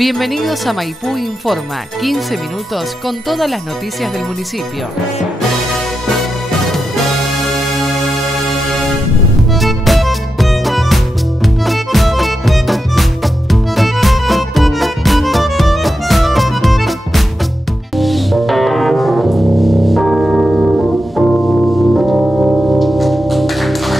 Bienvenidos a Maipú Informa, 15 minutos con todas las noticias del municipio.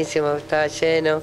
Estaba lleno.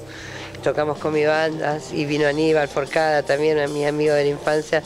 Tocamos con mi banda y vino Aníbal Forcada, también a mi amigo de la infancia,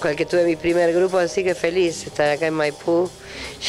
con el que tuve mi primer grupo, así que feliz estar acá en Maipú.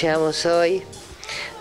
Llegamos hoy,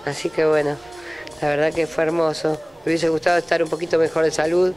así que bueno, la verdad que fue hermoso. Me hubiese gustado estar un poquito mejor de salud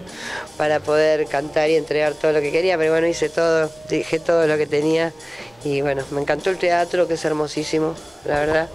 para poder cantar y entregar todo lo que quería, pero bueno, hice todo, dije todo lo que tenía y bueno, me encantó el teatro, que es hermosísimo, la verdad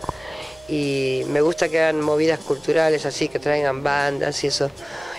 y me gusta que hagan movidas culturales así, que traigan bandas y eso,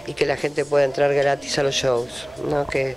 y que la gente pueda entrar gratis a los shows, ¿no? Que,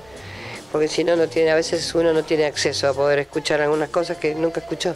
porque si no, no tiene, a veces uno no tiene acceso a poder escuchar algunas cosas que nunca escuchó,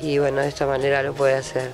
y bueno, de esta manera lo puede hacer.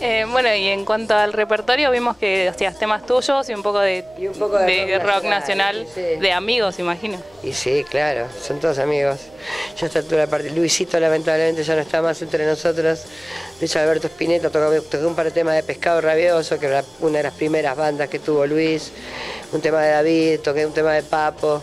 Eh, bueno, y en cuanto al repertorio, vimos que hacías temas tuyos y un poco de, rock, nacional, de amigos, imagino. Y sí, claro, son todos amigos. Ya está toda la parte. Luisito, lamentablemente, ya no está más entre nosotros. Luis Alberto Spinetta tocó, un par de temas de Pescado Rabioso, que era una de las primeras bandas que tuvo Luis. Un tema de David, toqué un tema de Papo.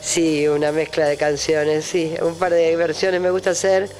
Sí, una mezcla de canciones, sí. Un par de versiones me gusta hacer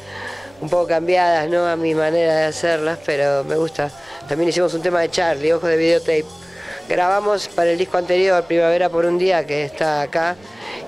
un poco cambiadas ¿no? a mi manera de hacerlas, pero me gusta. También hicimos un tema de Charlie, Ojos de Videotape. Grabamos para el disco anterior, Primavera por un día, que está acá,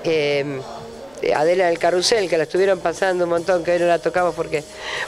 eh, Adela del Carrusel, que la estuvieron pasando un montón, que hoy no la tocamos porque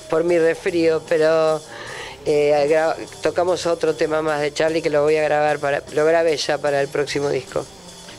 por mi resfrío, pero eh, tocamos otro tema más de Charlie que lo voy a grabar, para, lo grabé ya para el próximo disco.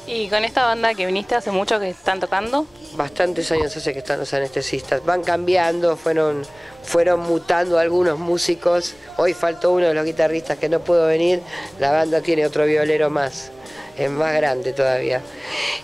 ¿Y con esta banda que viniste hace mucho que están tocando? Bastantes años hace que están los anestesistas. Van cambiando, fueron, fueron mutando algunos músicos. Hoy faltó uno de los guitarristas que no pudo venir. La banda tiene otro violero más, es más grande todavía.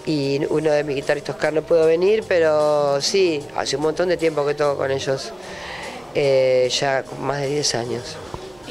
Y uno de mis guitarristas, Oscar, no pudo venir, pero sí, hace un montón de tiempo que toco con ellos. Eh, ya más de 10 años.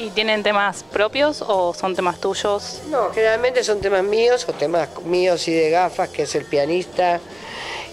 ¿Y tienen temas propios o son temas tuyos? No, generalmente son temas míos o temas míos y de gafas, que es el pianista.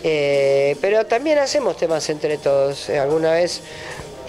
Eh, pero también hacemos temas entre todos. Eh, alguna vez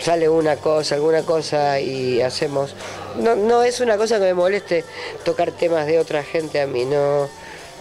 sale una cosa, alguna cosa y hacemos. No, no es una cosa que me moleste tocar temas de otra gente a mí, no,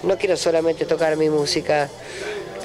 no quiero solamente tocar mi música.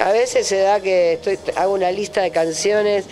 A veces se da que estoy, hago una lista de canciones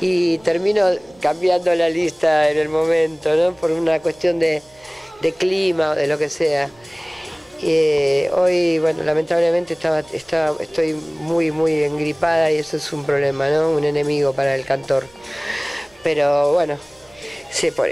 y termino cambiando la lista en el momento, ¿no? Por una cuestión de, clima o de lo que sea. Eh, hoy, bueno, lamentablemente estaba, estoy muy, muy engripada y eso es un problema, ¿no? Un enemigo para el cantor. Pero bueno,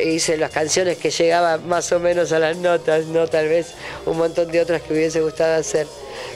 hice las canciones que llegaban más o menos a las notas, no tal vez un montón de otras que hubiese gustado hacer.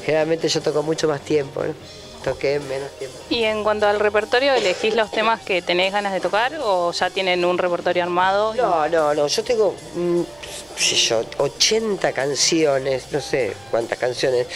Generalmente yo toco mucho más tiempo, ¿no? Toqué en menos tiempo. ¿Y en cuanto al repertorio, elegís los temas que tenés ganas de tocar o ya tienen un repertorio armado? No, no, no, yo tengo, mm, yo, 80 canciones, no sé cuántas canciones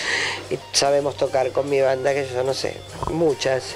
y sabemos tocar con mi banda, que yo no sé, muchas.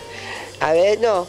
A ver, no,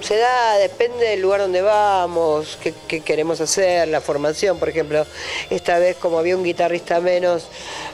se da, depende del lugar donde vamos, qué, queremos hacer, la formación, por ejemplo. Esta vez, como había un guitarrista menos,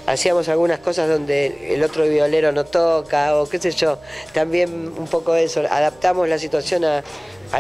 hacíamos algunas cosas donde el otro violero no toca, o qué sé yo. También un poco eso, adaptamos la situación a,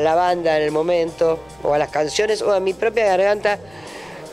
la banda en el momento, o a las canciones, o a mi propia garganta,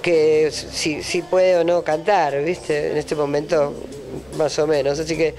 que si, si puede o no cantar, ¿viste? En este momento más o menos. Así que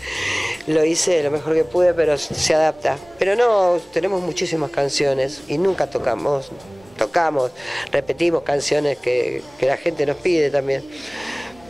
lo hice lo mejor que pude, pero se adapta. Pero no, tenemos muchísimas canciones y nunca tocamos. Tocamos, repetimos canciones que, que la gente nos pide también.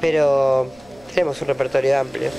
Pero tenemos un repertorio amplio.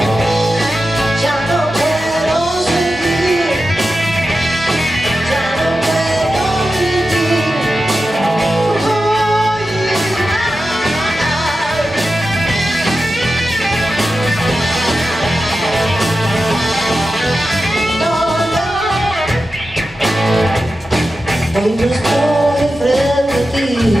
be.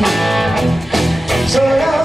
So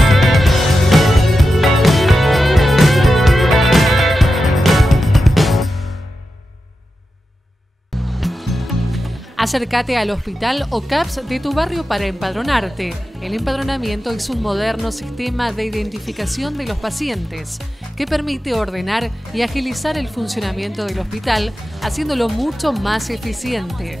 Acércate al hospital o CAPS de tu barrio para empadronarte. El empadronamiento es un moderno sistema de identificación de los pacientes que permite ordenar y agilizar el funcionamiento del hospital, haciéndolo mucho más eficiente.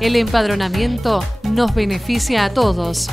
El empadronamiento nos beneficia a todos.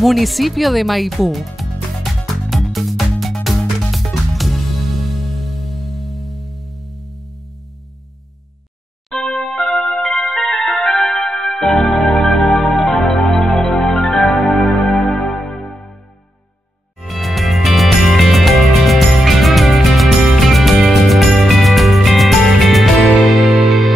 Municipio de Maipú.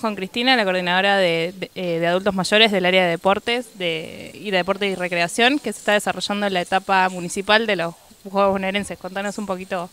Con Cristina, la coordinadora de, eh, adultos mayores del área de deportes y de deporte y recreación, que se está desarrollando en la etapa municipal de los Juegos Bonaerenses. Contanos un poquito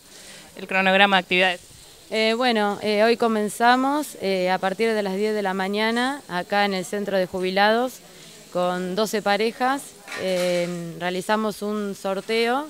el cronograma de actividades. Eh, bueno, eh, hoy comenzamos eh, a partir de las 10 de la mañana acá en el centro de jubilados con 12 parejas. realizamos un sorteo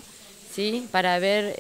¿sí? para ver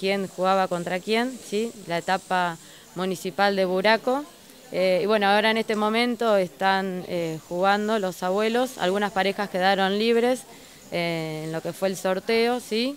quién jugaba contra quién, ¿sí? la etapa municipal de Buraco. Y bueno, ahora en este momento están jugando los abuelos, algunas parejas quedaron libres en lo que fue el sorteo, ¿sí?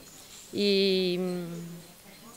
Y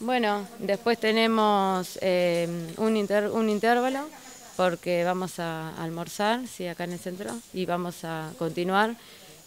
bueno, después tenemos eh, un, un intervalo porque vamos a almorzar, sí, acá en el centro, y vamos a continuar.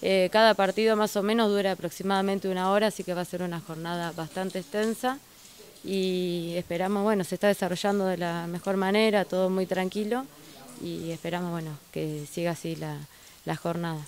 Eh, cada partido más o menos dura aproximadamente una hora, así que va a ser una jornada bastante extensa y esperamos, bueno, se está desarrollando de la mejor manera, todo muy tranquilo y esperamos, bueno, que siga así la, la jornada.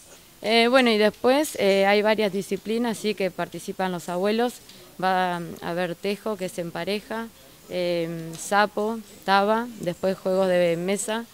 Eh, bueno, y después hay varias disciplinas, sí, que participan los abuelos va a haber tejo, que es en pareja, em, sapo, taba, después juegos de mesa,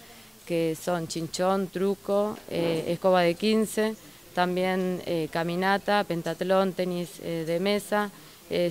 que son chinchón, truco, eh, escoba de 15, también eh, caminata, pentatlón, tenis eh, de mesa.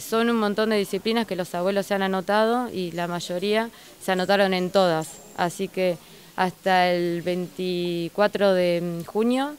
Son un montón de disciplinas que los abuelos se han anotado y la mayoría se anotaron en todas. Así que hasta el 24 de junio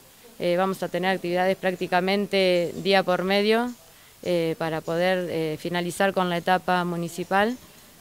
vamos a tener actividades prácticamente día por medio eh, para poder eh, finalizar con la etapa municipal,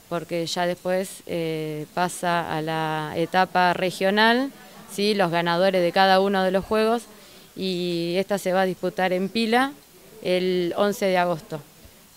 porque ya después eh, pasa a la etapa regional, ¿sí? los ganadores de cada uno de los juegos, y esta se va a disputar en Pila el 11 de agosto.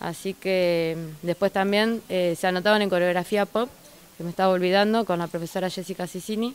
Así que después también se anotaron en coreografía pop, que me estaba olvidando, con la profesora Jessica Sicini.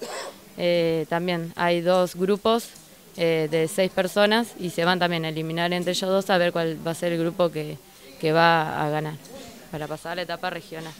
también hay dos grupos eh, de seis personas y se van también a eliminar entre ellos dos a ver cuál va a ser el grupo que, va a ganar para pasar a la etapa regional.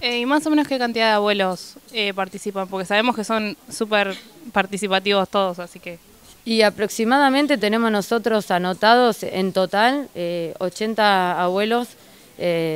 Eh, ¿Y más o menos qué cantidad de abuelos eh, participan? Porque sabemos que son súper participativos todos, así que... Y aproximadamente tenemos nosotros anotados en total 80 abuelos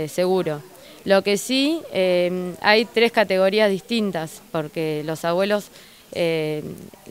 seguro. Lo que sí, hay tres categorías distintas, porque los abuelos eh,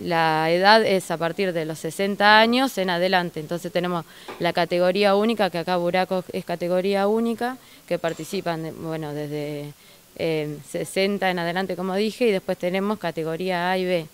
la edad es a partir de los 60 años en adelante, entonces tenemos la categoría única, que acá Buraco es categoría única, que participan, bueno, desde 60 eh, en adelante, como dije, y después tenemos categoría A y B.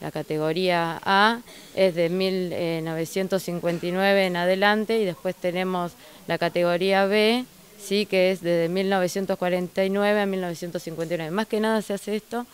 La categoría A es de 1959 en adelante y después tenemos la categoría B, sí, que es desde 1949 a 1959. Más que nada se hace esto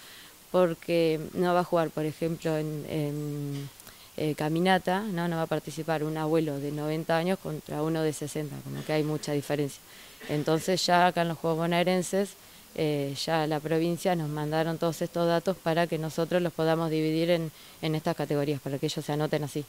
porque no va a jugar, por ejemplo, en, eh, caminata, ¿no? no va a participar un abuelo de 90 años contra uno de 60, como que hay mucha diferencia. Entonces ya acá en los Juegos Bonaerenses, eh, ya la provincia nos mandaron todos estos datos para que nosotros los podamos dividir en, estas categorías, para que ellos se anoten así.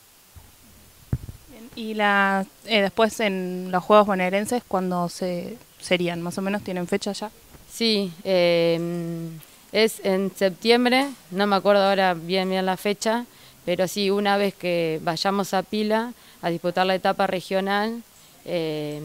Y la, eh, después en los Juegos Bonaerenses, ¿cuándo se, serían? ¿Más o menos tienen fecha ya? Sí, es en septiembre, no me acuerdo ahora bien bien la fecha, pero sí, una vez que vayamos a Pila a disputar la etapa regional, eh,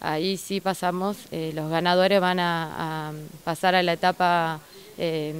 ahí sí pasamos, eh, los ganadores van a, pasar a la etapa eh,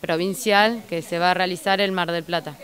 provincial que se va a realizar en Mar del Plata.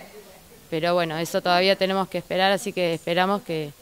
Pero bueno, eso todavía tenemos que esperar, así que esperamos que,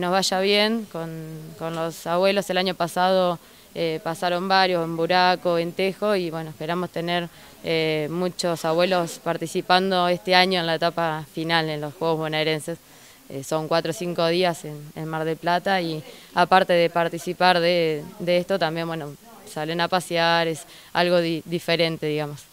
nos vaya bien con, con los abuelos. El año pasado eh, pasaron varios en Buraco, en Tejo y bueno, esperamos tener muchos abuelos participando este año en la etapa final en los Juegos Bonaerenses. Eh, son cuatro o cinco días en, Mar del Plata y aparte de participar de, esto también bueno, salen a pasear, es algo diferente digamos.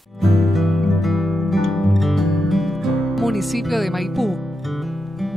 Municipio de Maipú.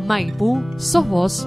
Maipú, sos vos.